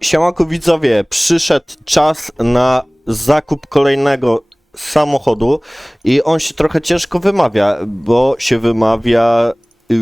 Siemaku widzowie, przyszedł czas na zakup kolejnego samochodu i on się trochę ciężko wymawia, bo się wymawia y,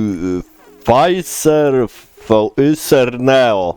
Pfizer Pfizer Neo.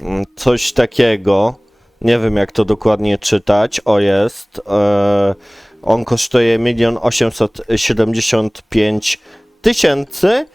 Mm, Coś takiego. Nie wiem jak to dokładnie czytać. O jest. E, on kosztuje 1 875 tysięcy.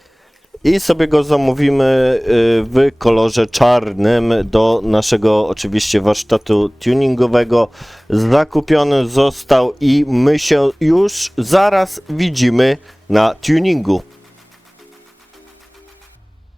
I sobie go zamówimy y, w kolorze czarnym do naszego oczywiście warsztatu tuningowego. Zakupiony został i my się już zaraz widzimy na tuningu.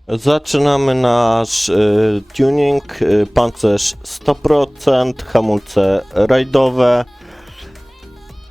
Zaczynamy nasz y, tuning, y, pancerz 100%, hamulce rajdowe,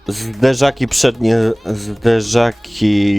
Zderzaki przednie, zderzaki,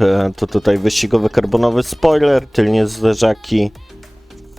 e, to tutaj wyścigowy karbonowy spoiler, tylnie zderzaki,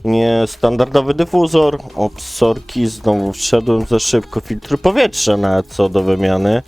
nie standardowy dyfuzor, obsorki, znowu wszedłem za szybko, filtr powietrza na co do wymiany.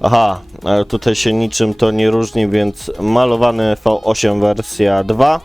Aha, ale tutaj się niczym to nie różni, więc malowany V8 wersja 2,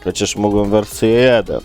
przecież mogłem wersję 1.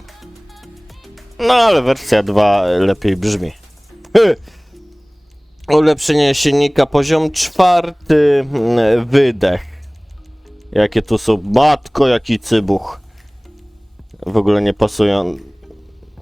No ale wersja 2 lepiej brzmi. Ulepszenie silnika poziom czwarty, mm, wydech. Jakie tu są, matko, jaki cybuch. W ogóle nie pasują.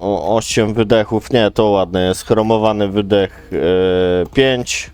O, 8 wydechów, nie, to ładne jest. Chromowany wydech 5.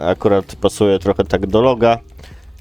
Akurat pasuje trochę tak do loga.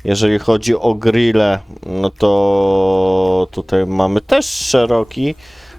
Jeżeli chodzi o grille, no to tutaj mamy też szeroki,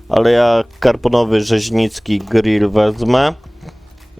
ale ja karbonowy rzeźnicki grill wezmę.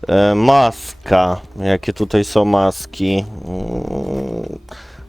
E, maska. Jakie tutaj są maski? Mm,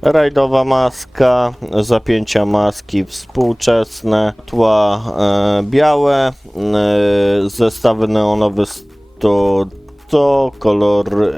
Rajdowa maska, zapięcia maski współczesne, tła e, białe, e, zestawy neonowe to, to kolor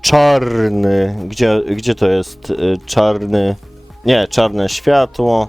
czarny. Gdzie, gdzie to jest? Czarny. Nie, czarne światło.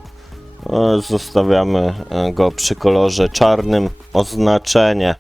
Zostawiamy go przy kolorze czarnym. Oznaczenie.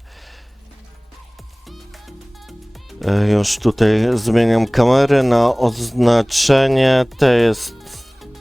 E, Już tutaj zmieniam kamerę na oznaczenie. To jest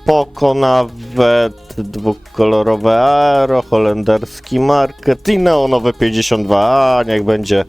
spoko nawet. Dwukolorowe aero, holenderski market i neonowe 52. A niech będzie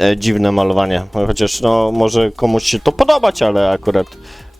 e, dziwne malowanie. Chociaż no może komuś się to podobać, ale akurat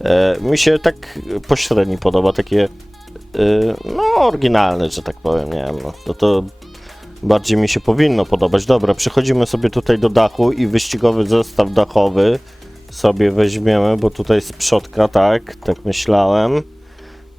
e, mi się tak pośredni podoba. Takie e, no oryginalne, że tak powiem. Nie wiem. No, to, to bardziej mi się powinno podobać. Dobra, przechodzimy sobie tutaj do dachu i wyścigowy zestaw dachowy sobie weźmiemy, bo tutaj z przodka, tak, tak myślałem.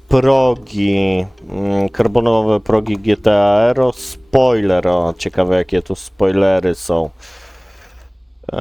Progi, mm, karbonowe progi GTA Aero, spoiler, o, ciekawe jakie tu spoilery są. Eee,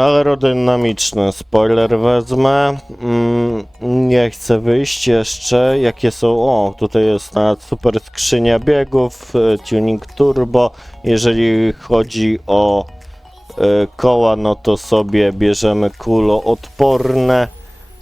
aerodynamiczny spoiler wezmę. Mm, nie chcę wyjść jeszcze. Jakie są? O, tutaj jest na super skrzynia biegów, e, tuning turbo. Jeżeli chodzi o e, koła, no to sobie bierzemy kuloodporne.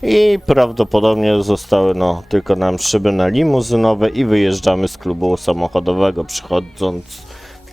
I prawdopodobnie zostały no tylko nam szyby na limuzynowe i wyjeżdżamy z klubu samochodowego, przychodząc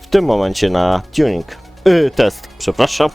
w tym momencie na tuning. Yy, test, przepraszam.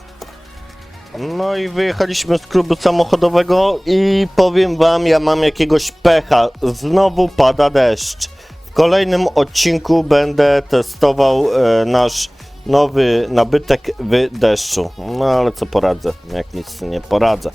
No i wyjechaliśmy z klubu samochodowego i powiem wam, ja mam jakiegoś pecha. Znowu pada deszcz. W kolejnym odcinku będę testował e, nasz nowy nabytek w deszczu. No ale co poradzę, jak nic nie poradzę.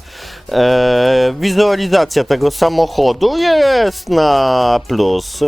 E, wizualizacja tego samochodu jest na plus. E,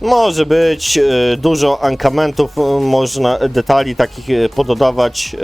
może być e, dużo ankamentów, e, można detali takich e, pododawać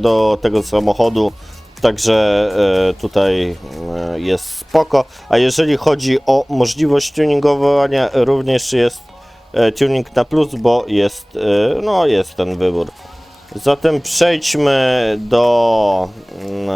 do tego samochodu. Także tutaj jest spoko. A jeżeli chodzi o możliwość tuningowania, również jest tuning na plus, bo jest, no, jest ten wybór. Zatem przejdźmy do mm,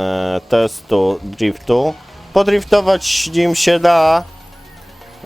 testu driftu. Podriftować nim się da.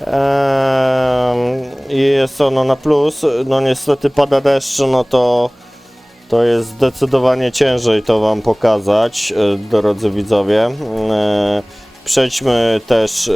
Ehm, i jest ono na plus. No niestety pada deszcz, no to to jest zdecydowanie ciężej to wam pokazać, e, drodzy widzowie. E, Przejdźmy też e,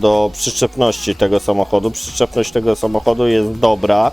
do przyczepności tego samochodu. Przyczepność tego samochodu jest dobra.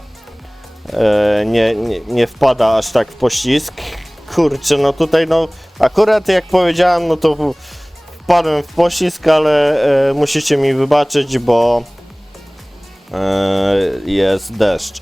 Nie, nie, nie wpada aż tak w poślizg. Kurczę, no tutaj no akurat jak powiedziałem, no to wpadłem w poślizg, ale e, musicie mi wybaczyć, bo e, jest deszcz.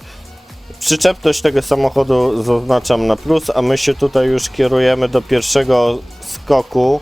Przyczepność tego samochodu zaznaczam na plus, a my się tutaj już kierujemy do pierwszego skoku.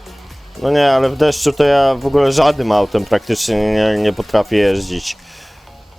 No nie, ale w deszczu to ja w ogóle żadnym autem praktycznie nie, nie potrafię jeździć.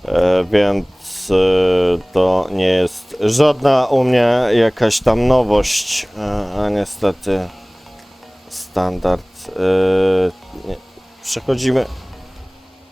E, więc e, to nie jest żadna u mnie jakaś tam nowość, e, a niestety standard. E. Przechodzimy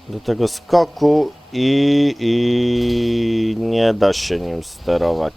do tego skoku i, i nie da się nim sterować.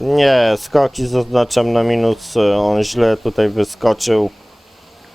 Nie, skoki zaznaczam na minus, e, on źle tutaj wyskoczył.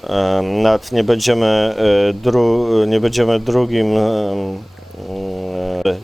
E, Nawet nie będziemy, dru, nie będziemy drugim,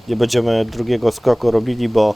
nie będziemy drugiego skoku robili, bo,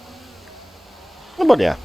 no bo nie.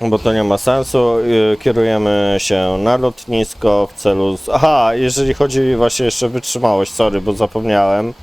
Bo to nie ma sensu. Y, Kierujemy się na lotnisko w celu. Z... Aha, jeżeli chodzi właśnie jeszcze wytrzymałość, sorry, bo zapomniałem.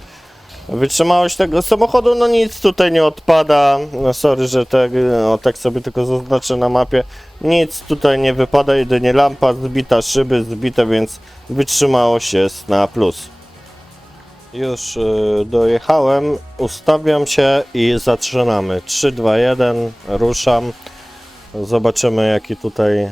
Wytrzymałość tego samochodu, no nic tutaj nie odpada. No sorry, że tak, no, tak sobie tylko zaznaczę na mapie. Nic tutaj nie wypada, jedynie lampa zbita, szyby zbite, więc wytrzymałość jest na plus. Już y, dojechałem, ustawiam się i zaczynamy. 3, 2, 1, ruszam. Zobaczymy jaki tutaj e,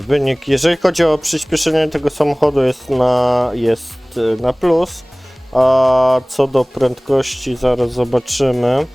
wynik. Jeżeli chodzi o przyspieszenie tego samochodu jest na, jest e, na plus, a co do prędkości zaraz zobaczymy.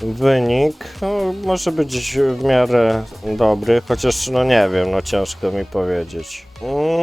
Wynik no, może być w miarę dobry, chociaż no nie wiem, no ciężko mi powiedzieć.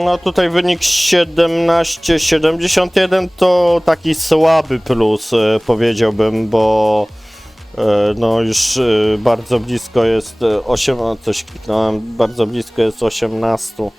No tutaj wynik 17,71 to taki słaby plus e, powiedziałbym, bo No już e, bardzo blisko jest e, 8, o, coś kliknąłem, bardzo blisko jest 18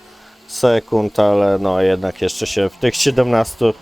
sekund, ale no jednak jeszcze się w tych 17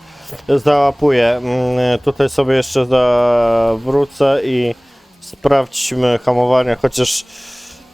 załapuje. Mm, Tutaj sobie jeszcze zawrócę i sprawdźmy hamowanie, chociaż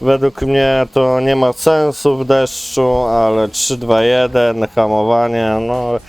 według mnie to nie ma sensu w deszczu, ale 3, 2, 1 hamowanie, no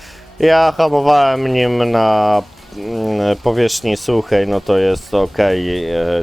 ja hamowałem nim na powierzchni suchej, no to jest ok, e,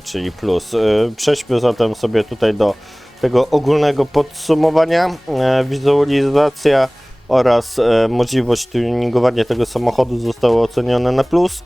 czyli plus. E, Przejdźmy zatem sobie tutaj do tego ogólnego podsumowania. E, Wizualizacja oraz możliwość tuningowania tego samochodu zostały ocenione na plus.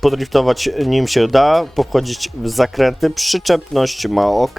Podriftować nim się da, pochodzić w zakręty, przyczepność ma ok.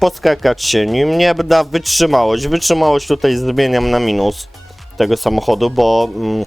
Podskakać się nim nie da, wytrzymałość. Wytrzymałość tutaj zmieniam na minus tego samochodu, bo mm,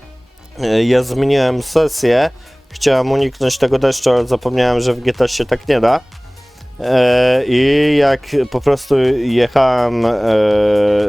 ja zmieniłem sesję. Chciałem uniknąć tego deszczu, ale zapomniałem, że w GTA się tak nie da. E, I jak po prostu jechałem e,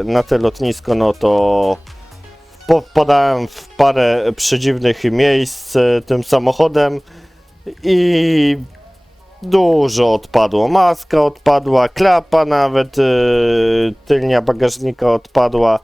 na te lotnisko, no to popadałem w parę przedziwnych miejsc e, tym samochodem i dużo odpadło. Maska odpadła, klapa nawet, e, tylnia bagażnika odpadła.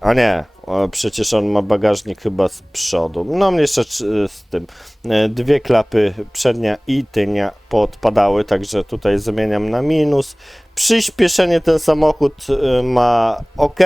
A nie, przecież on ma bagażnik chyba z przodu. No mniejsza z tym. E, Dwie klapy przednia i tylnia podpadały, także tutaj zmieniam na minus. Przyspieszenie ten samochód e, ma ok.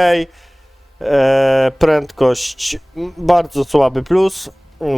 E, prędkość bardzo słaby plus,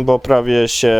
bo prawie się,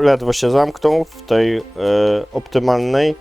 ledwo się zamknął w tej optymalnej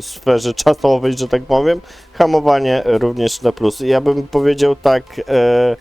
sferze czasowej, że tak powiem. Hamowanie również na plus. Ja bym powiedział tak, e,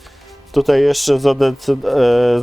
tutaj jeszcze zadecyd, e,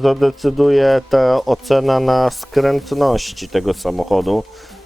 zadecyduje ta ocena na skrętności tego samochodu,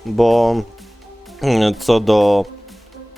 bo mm, co do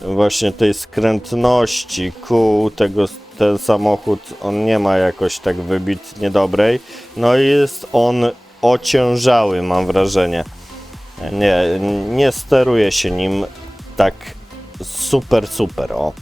właśnie tej skrętności kół tego ten samochód on nie ma jakoś tak wybitnie dobrej no i jest on ociężały mam wrażenie nie, nie steruje się nim tak super super o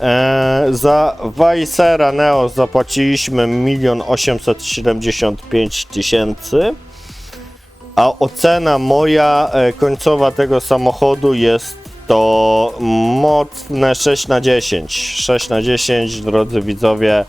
e, za Weissera Neo zapłaciliśmy 1 875 tysięcy a ocena moja e, końcowa tego samochodu jest to mocne 6 na 10. 6 na 10, drodzy widzowie,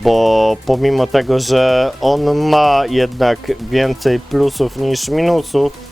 bo pomimo tego, że on ma jednak więcej plusów niż minusów,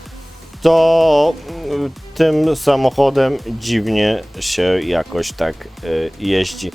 to mm, tym samochodem dziwnie się jakoś tak y, jeździ.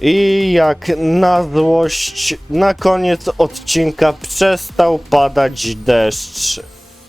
I jak na złość, na koniec odcinka przestał padać deszcz.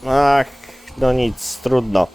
Ach, no nic, trudno.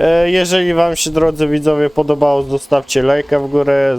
E, Jeżeli Wam się, drodzy widzowie, podobało, zostawcie lajka w górę.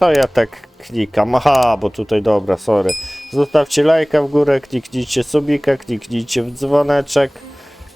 Co ja tak klikam. Aha, bo tutaj dobra, sorry. Zostawcie lajka w górę, kliknijcie subika, kliknijcie w dzwoneczek.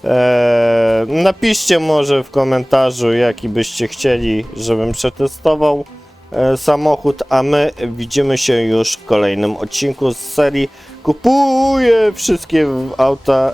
Eee, napiszcie może w komentarzu, jaki byście chcieli, żebym przetestował e, samochód, a my widzimy się już w kolejnym odcinku z serii Kupuję wszystkie auta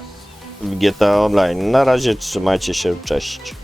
w GTA Online. Na razie trzymajcie się, cześć.